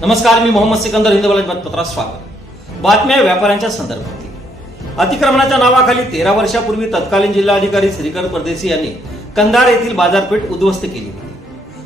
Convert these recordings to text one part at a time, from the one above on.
नमस्कार मी मोहम्मद सिकंदर हिंदवाला बातपत्रात स्वागत. बातम्या व्यापाऱ्यांच्या संदर्भातील. अतिक्रमणाच्या नावाखाली तेरा वर्षापूर्वी तत्कालीन जिल्हाधिकारी श्रीकर परदेशी यांनी कंधार येथील बाजारपेठ उद्ध्वस्त केली होती.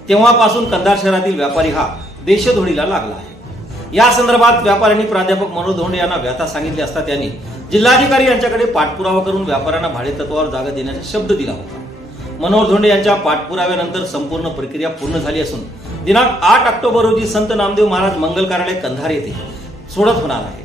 तेव्हापासून कंधार शहरातील व्यापारी हा देशधोडीला लागला आहे. या संदर्भात व्यापाऱ्यांनी प्राध्यापक मनोज धोंडे यांना व्यथा सांगितली असता त्यांनी जिल्हाधिकारी यांच्याकडे पाठपुरावा करून व्यापाऱ्यांना भाडेतत्वावर जागा देण्याचा शब्द दिला होता. मनोहर धोंडे यांच्या पाठपुराव्यानंतर संपूर्ण प्रक्रिया पूर्ण झाली असून दिनांक आठ ऑक्टोबर रोजी संत नामदेव महाराज मंगल कार्यालय कंधार येथे सोडत होणार आहे.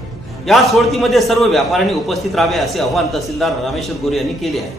या सोडतीमध्ये सर्व व्यापाऱ्यांनी उपस्थित राहावे असे आवाहन तहसीलदार रामेश्वर गोरे यांनी केले आहे.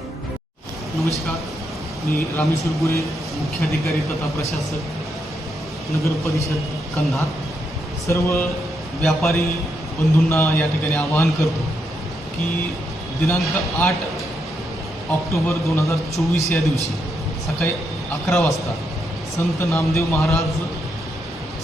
नमस्कार. मी रामेश्वर गुरे मुख्याधिकारी तथा प्रशासक नगर परिषद कंधार. सर्व व्यापारी बंधूंना या ठिकाणी आवाहन करतो की दिनांक आठ ऑक्टोबर दोन हजार चोवीस या दिवशी सकाळी अकरा वाजता संत नामदेव महाराज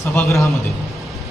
सभागृहामध्ये.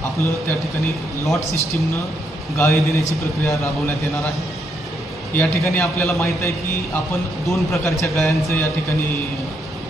आपलं त्या ठिकाणी लॉट सिस्टीमनं गाळे देण्याची प्रक्रिया राबवण्यात येणार आहे. या ठिकाणी आपल्याला माहीत आहे की आपण दोन प्रकारच्या गायांचं या ठिकाणी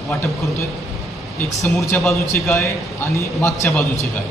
वाटप करतो आहे एक समोरच्या बाजूची गाय आणि मागच्या बाजूची गाय.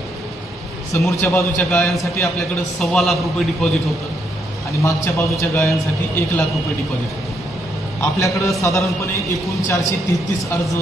समोरच्या बाजूच्या गायांसाठी आपल्याकडं सव्वा लाख रुपये डिपॉझिट होतं आणि मागच्या बाजूच्या गायांसाठी एक लाख रुपये डिपॉझिट होतं. आपल्याकडं साधारणपणे एकूण चारशे तेहतीस अर्ज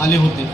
आले होते.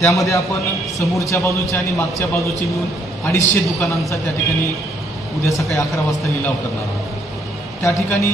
त्यामध्ये आपण समोरच्या बाजूच्या आणि मागच्या बाजूचे मिळून अडीचशे दुकानांचा त्या ठिकाणी उद्या सकाळी अकरा वाजता लिलाव करणार आहोत. त्या ठिकाणी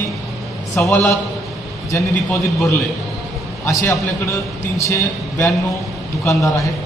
सव्वा लाख ज्यांनी डिपॉझिट भरले असे आपल्याकडं तीनशे ब्याण्णव दुकानदार आहेत.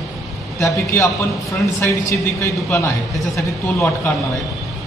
त्यापैकी आपण फ्रंट साईडचे जे काही दुकान आहेत त्याच्यासाठी तो लॉट काढणार आहे.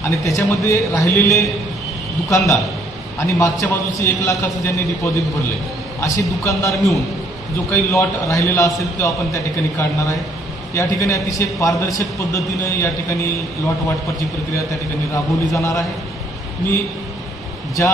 आणि त्याच्यामध्ये राहिलेले दुकानदार आणि मागच्या बाजूचे एक लाखाचं ज्यांनी डिपॉझिट भरले असे दुकानदार मिळून जो काही लॉट राहिलेला असेल तो आपण त्या ठिकाणी काढणार आहे. या ठिकाणी अतिशय पारदर्शक पद्धतीनं या ठिकाणी लॉट वाटपाची प्रक्रिया त्या ठिकाणी राबवली जाणार आहे. मी ज्या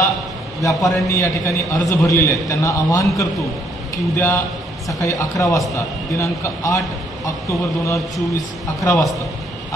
व्यापाऱ्यांनी या ठिकाणी अर्ज भरलेले आहेत त्यांना आवाहन करतो की उद्या सकाळी अकरा वाजता दिनांक आठ ऑक्टोबर दोन हजार चोवीस अकरा वाजता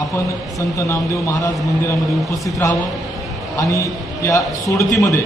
आपण संत नामदेव महाराज मंदिरामध्ये उपस्थित राहावं आणि या सोडतीमध्ये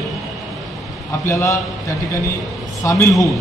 आपल्याला त्या ठिकाणी सामील होऊन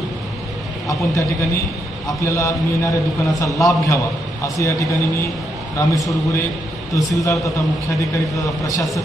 आपण त्या ठिकाणी आपल्याला मिळणाऱ्या दुकानाचा लाभ घ्यावा. असं या ठिकाणी मी रामेश्वर गुरे तहसीलदार तथा मुख्याधिकारी तथा प्रशासक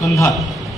कंधार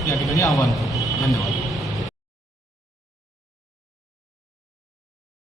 या ठिकाणी आवाहन करतो. धन्यवाद.